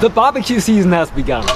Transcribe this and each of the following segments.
The barbecue season has begun.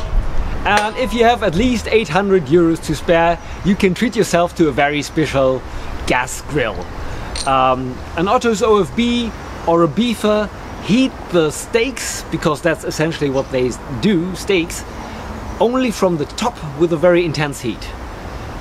And if you have at least 800 euros to spare, you can treat yourself to a very special gas grill. Um, an Otto's OFB or a Beefer heat the steaks, because that's essentially what they do, steaks, only from the top with a very intense heat.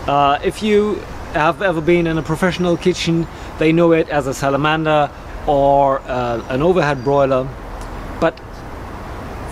Uh, if you have ever been in a professional kitchen, they know it as a salamander or uh, an overhead broiler.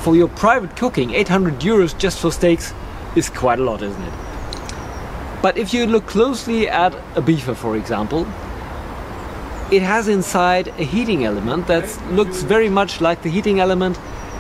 For your private cooking, 800 euros just for steaks is quite a lot, isn't it? But if you look closely at a Beefer, for example, it has inside a heating element that looks very much like the heating element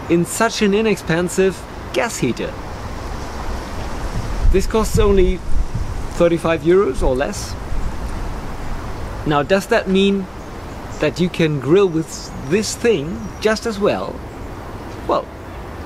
in such an inexpensive gas heater. This costs only 35 euros or less. Now, does that mean that you can grill with this thing just as well? Well,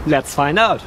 let's find out.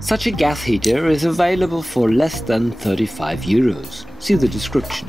Such a gas heater is available for less than 35 euros. See the description.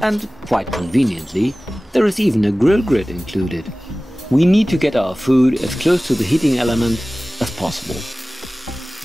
And quite conveniently, there is even a grill grid included. We need to get our food as close to the heating element as possible.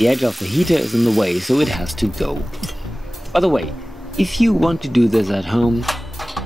The edge of the heater is in the way, so it has to go. By the way, if you want to do this at home,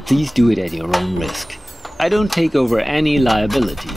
please do it at your own risk. I don't take over any liability.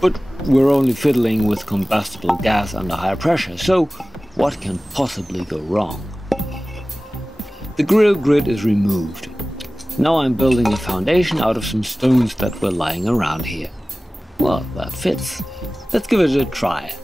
But we're only fiddling with combustible gas under high pressure, so what can possibly go wrong? The grill grid is removed. Now I'm building a foundation out of some stones that were lying around here. Well, that fits. Let's give it a try.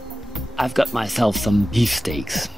I've got myself some beefsteaks.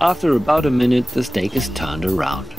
After about a minute, the steak is turned around.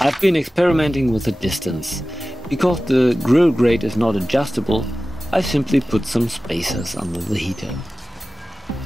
I've been experimenting with the distance. Because the grill grate is not adjustable, I simply put some spacers under the heater.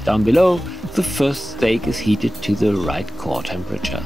Down below, the first steak is heated to the right core temperature.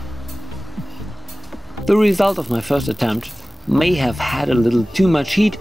The result of my first attempt may have had a little too much heat,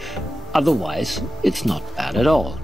otherwise it's not bad at all.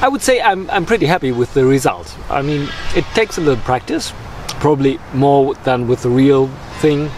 I would say I'm, I'm pretty happy with the result. I mean, it takes a little practice, probably more than with the real thing,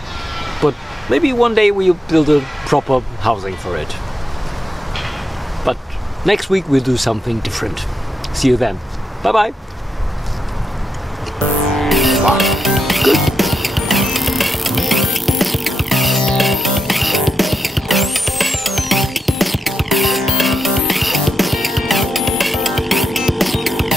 Maybe one day we'll build a proper housing for it. But next week we'll do something different. See you then. Bye bye. Good.